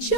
You?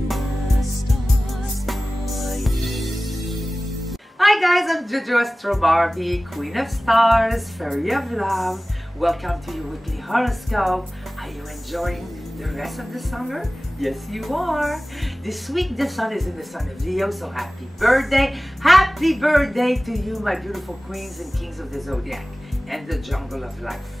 Hi guys, I'm Jojo Astro Barbie, Queen of Stars, Fairy of Love. Welcome to your weekly horoscope. Are you enjoying the rest of the summer? Yes, you are. This week the sun is in the sign of Leo, so happy birthday. Happy birthday to you, my beautiful queens and kings of the zodiac and the jungle of life.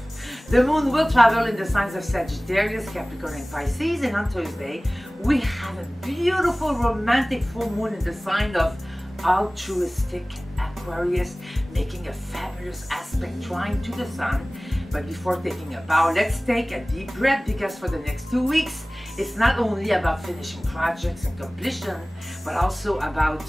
The moon will travel in the signs of Sagittarius, Capricorn, and Pisces, and on Thursday we have a beautiful romantic full moon in the sign of altruistic Aquarius, making a fabulous aspect trine to the sun. But before taking a bow, let's take a deep breath because for the next two weeks, it's not only about finishing projects and completion, but also about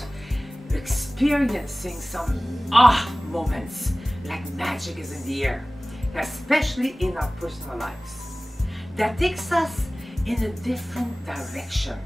experiencing some ah moments like magic is in the air, especially in our personal lives. That takes us in a different direction.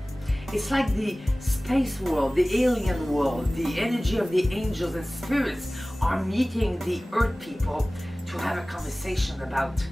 It's like the space world, the alien world, the energy of the angels and spirits are meeting the earth people to have a conversation about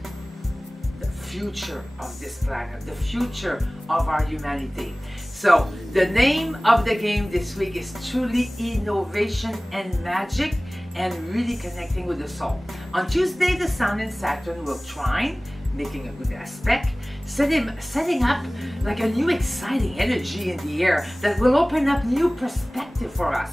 future of this planet, the future of our humanity. So, the name of the game this week is truly innovation and magic and really connecting with the soul. On Tuesday, the Sun and Saturn will trine, making a good aspect, setting, setting up like a new exciting energy in the air that will open up new perspective for us.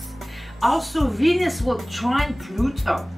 Also, Venus will trine Pluto.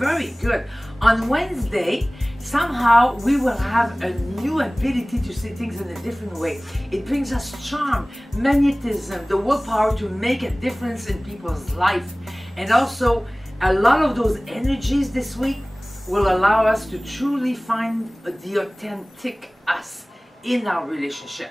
Very good. On Wednesday, somehow we will have a new ability to see things in a different way. It brings us charm, magnetism, the willpower to make a difference in people's life. And also, a lot of those energies this week will allow us to truly find the authentic us in our relationship.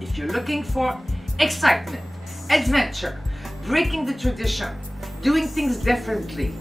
If you're looking for excitement, adventure, breaking the tradition, doing things differently,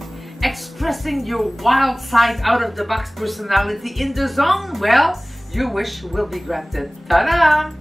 expressing your wild side out of the box personality in the zone, well, your wish will be granted. Ta-da!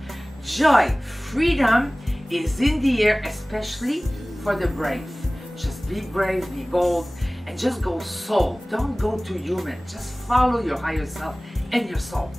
Joy, freedom is in the air, especially for the brave. Just be brave, be bold, and just go soul. Don't go to human. Just follow your higher self and your soul.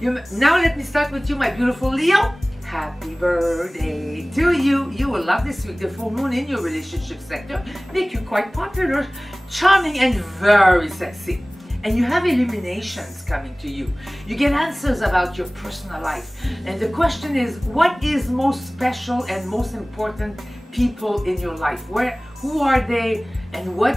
You, now let me start with you, my beautiful Leo. Happy birthday to you. You will love this week. The full moon in your relationship sector make you quite popular, charming, and very sexy. And you have illuminations coming to you. You get answers about your personal life. And the question is, what is most special and most important people in your life? Where, who are they and what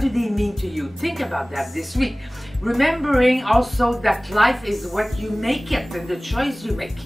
do they mean to you? Think about that this week. Remembering also that life is what you make it and the choice you make.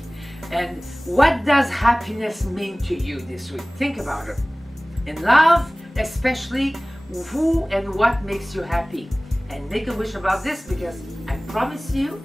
And what does happiness mean to you this week? Think about it. In love, especially, who and what makes you happy? And make a wish about this because I promise you,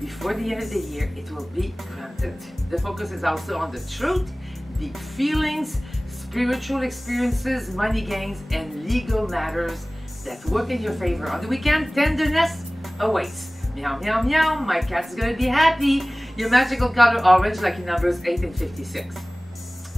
before the end of the year, it will be granted. The focus is also on the truth, deep feelings, spiritual experiences, money gains, and legal matters that work in your favor. On the weekend, tenderness awaits. Meow, meow, meow. My cat's gonna be happy. Your magical color orange, like in numbers 8 and 56.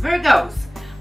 Virgos,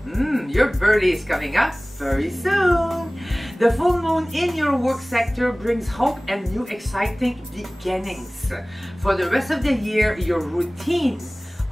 mm, your birthday is coming up very soon. The full moon in your work sector brings hope and new exciting beginnings. For the rest of the year, your routine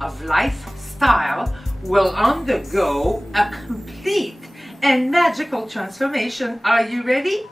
of lifestyle will undergo a complete and magical transformation. Are you ready?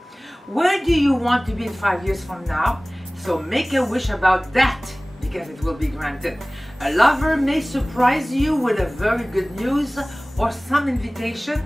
Where do you want to be in five years from now? So make a wish about that because it will be granted. A lover may surprise you with a very good news or some invitation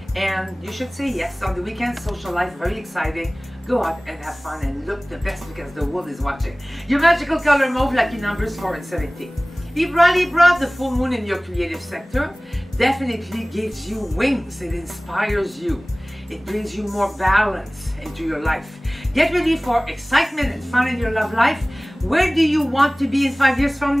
and you should say yes on the weekend. Social life very exciting. Go out and have fun and look the best because the world is watching. Your magical color mauve lucky numbers 4 and 17 Libra Libra the full moon in your creative sector definitely gives you wings. It inspires you. It brings you more balance into your life. Get ready for excitement and fun in your love life where do you want to be in five years from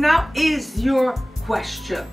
now is your question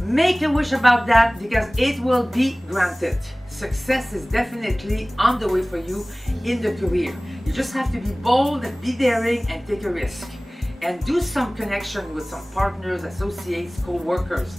Make a wish about that because it will be granted. Success is definitely on the way for you in the career. You just have to be bold and be daring and take a risk. And do some connection with some partners, associates, co-workers.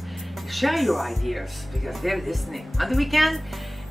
Share your ideas because they're listening. On the weekend,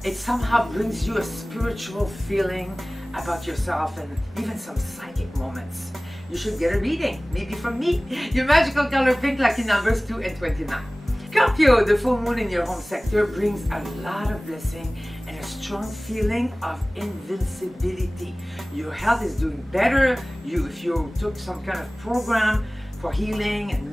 it somehow brings you a spiritual feeling about yourself and even some psychic moments. You should get a reading, maybe from me. Your magical color pink, lucky numbers 2 and 29. Scorpio, the full moon in your home sector brings a lot of blessing and a strong feeling of invincibility. Your health is doing better. You, if you took some kind of program for healing and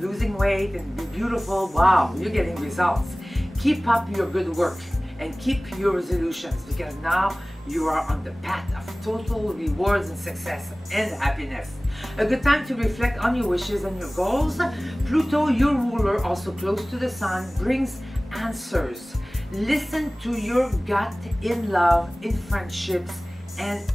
losing weight and be beautiful, wow, you're getting results. Keep up your good work and keep your resolutions because now you are on the path of total rewards and success and happiness. A good time to reflect on your wishes and your goals. Pluto, your ruler, also close to the sun, brings answers. Listen to your gut in love, in friendships, and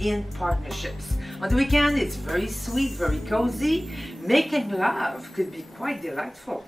in partnerships. On the weekend, it's very sweet, very cozy. Making love could be quite delightful.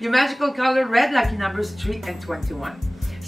Your magical color red, lucky numbers 3 and 21.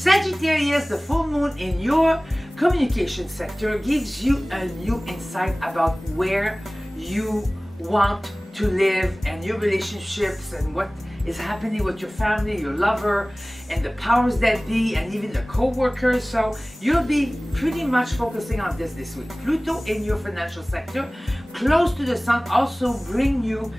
Sagittarius, the full moon in your communication sector gives you a new insight about where you want to live and your relationships and what is happening with your family, your lover, and the powers that be, and even the co-workers. So you'll be pretty much focusing on this this week. Pluto in your financial sector, close to the sun, also bring you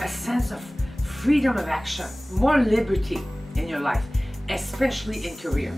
a sense of freedom of action, more liberty in your life especially in career.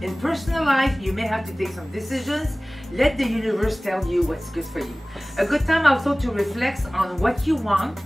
In personal life, you may have to take some decisions. Let the universe tell you what's good for you. A good time also to reflect on what you want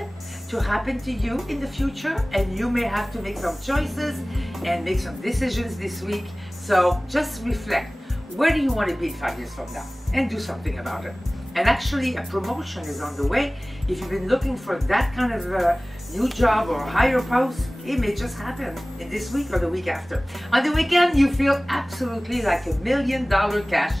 to happen to you in the future, and you may have to make some choices and make some decisions this week. So just reflect. Where do you want to be five years from now? And do something about it. And actually, a promotion is on the way. If you've been looking for that kind of uh, new job or higher post, it may just happen in this week or the week after. On the weekend, you feel absolutely like a million dollar cash.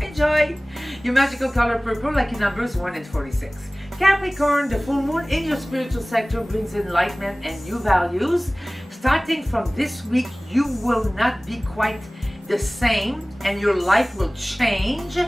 Enjoy! Your magical color purple, lucky numbers 1 and 46. Capricorn, the full moon in your spiritual sector brings enlightenment and new values. Starting from this week, you will not be quite the same and your life will change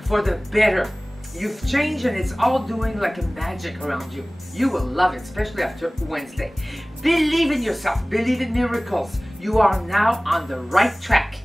for the better. You've changed and it's all doing like a magic around you. You will love it, especially after Wednesday. Believe in yourself, believe in miracles. You are now on the right track.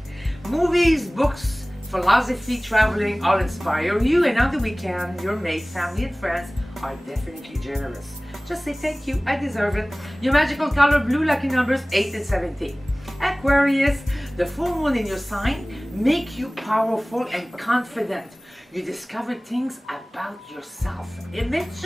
Movies, books, philosophy, traveling all inspire you and on the weekend, your mate, family and friends are definitely generous. Just say thank you, I deserve it. Your magical color blue lucky numbers 8 and 17. Aquarius, the full moon in your sign make you powerful and confident. You discover things about yourself, image,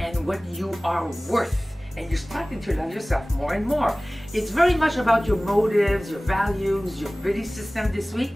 and what you are worth. And you're starting to love yourself more and more. It's very much about your motives, your values, your belief system this week.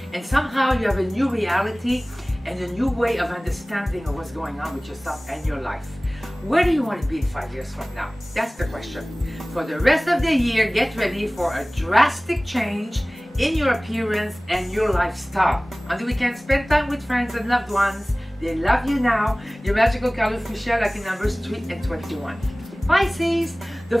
And somehow you have a new reality and a new way of understanding of what's going on with yourself and your life. Where do you want to be in five years from now? That's the question. For the rest of the year, get ready for a drastic change in your appearance and your lifestyle. On the weekend, spend time with friends and loved ones. They love you now. Your magical color fuchsia lucky numbers 3 and 21. Pisces, the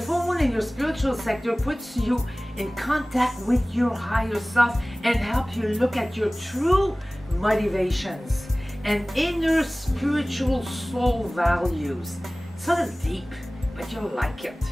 full moon in your spiritual sector puts you in contact with your higher self and help you look at your true motivations and inner spiritual soul values. It's Sort of deep, but you'll like it.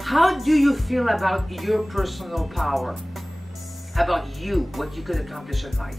How do you feel about your personal power? About you, what you could accomplish in life?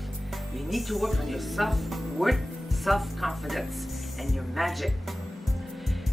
You need to work on your self-worth, self-confidence, and your magic.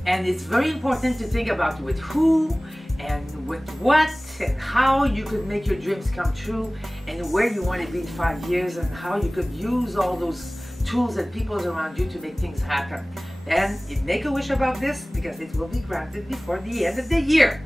And it's very important to think about with who and with what and how you could make your dreams come true and where you want to be in five years and how you could use all those tools and people around you to make things happen. And make a wish about this because it will be granted before the end of the year.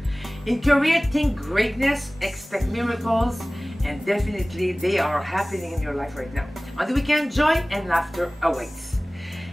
In career, think greatness, expect miracles, and definitely they are happening in your life right now. On the weekend, joy and laughter awaits.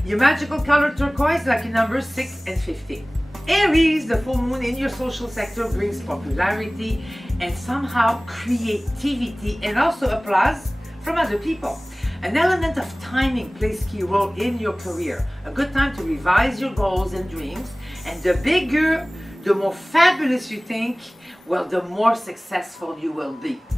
Your magical color turquoise, lucky numbers 6 and 15. Aries, the full moon in your social sector brings popularity and somehow creativity and also applause from other people. An element of timing plays key role in your career. A good time to revise your goals and dreams. And the bigger, the more fabulous you think, well, the more successful you will be.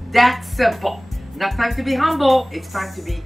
That's simple. Not time to be humble. It's time to be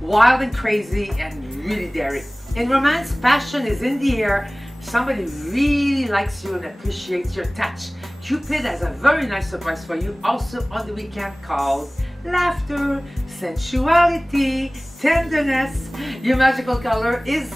wild and crazy and really daring. In romance, passion is in the air. Somebody really likes you and appreciates your touch. Cupid has a very nice surprise for you also on the weekend called laughter, sensuality, tenderness. Your magical color is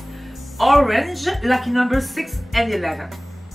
Orange, lucky numbers 6 and 11.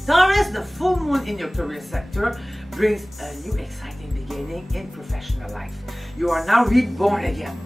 Taurus, the full moon in your career sector brings a new exciting beginning in professional life. You are now reborn again.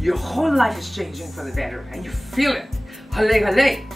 Your whole life is changing for the better and you feel it. Hale hale.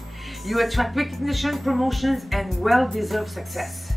You attract recognition, promotions, and well-deserved success.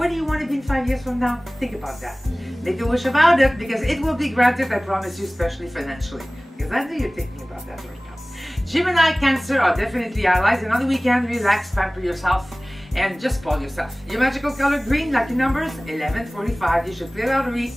Where do you want to be in five years from now? Think about that. Make a wish about it because it will be granted, I promise you, especially financially. Because I know you're thinking about that right now. Gemini, Cancer are definitely allies, and on the weekend, relax, pamper yourself, and just spoil yourself. Your magical color green, lucky numbers 1145. You should play lottery.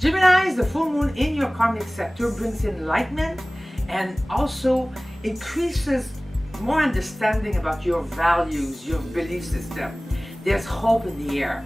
Gemini, is the full moon in your karmic sector brings enlightenment and also increases more understanding about your values, your belief system. There's hope in the air.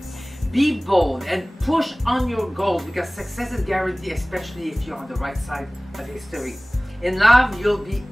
Be bold and push on your goals because success is guaranteed, especially if you're on the right side of history. In love, you'll be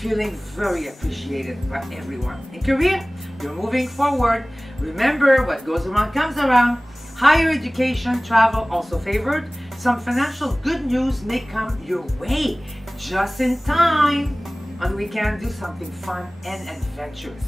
feeling very appreciated by everyone. In career, you're moving forward. Remember, what goes around comes around. Higher education, travel also favored. Some financial good news may come your way just in time. And we can do something fun and adventurous.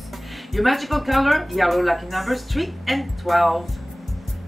Your magical color, yellow lucky numbers 3 and 12.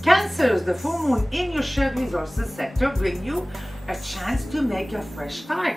Cancers, the full moon in your shared resources sector bring you a chance to make a fresh start.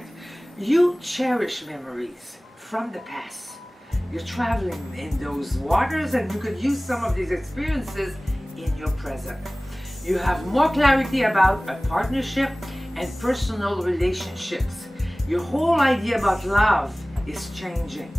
You cherish memories from the past. You're traveling in those waters and you could use some of these experiences in your present. You have more clarity about a partnership and personal relationships. Your whole idea about love is changing.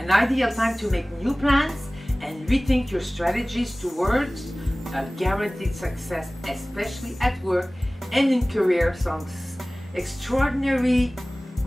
An ideal time to make new plans and rethink your strategies towards a guaranteed success, especially at work and in career. Some extraordinary,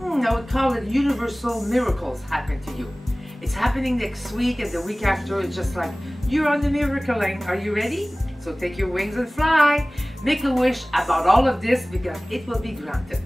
hmm, I would call it universal miracles happen to you. It's happening next week and the week after. It's just like you're on the miracle lane. Are you ready? So take your wings and fly. Make a wish about all of this because it will be granted.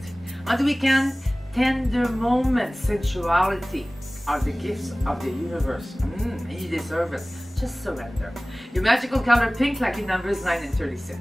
On the weekend, tender moments, sensuality are the gifts of the universe. Mm, you deserve it. Just surrender. Your magical color pink, lucky numbers 9 and 36.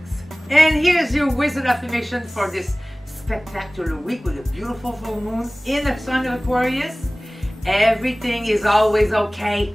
And here's your wizard affirmation for this spectacular week with a beautiful full moon in the sign of Aquarius. Everything is always okay.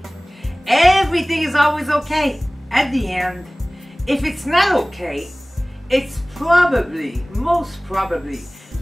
Everything is always okay. At the end, if it's not okay, it's probably, most probably,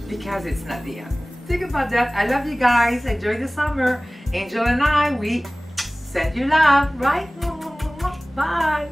because it's not the end. Think about that. I love you guys. Enjoy the summer. Angel and I, we send you love, right? Bye.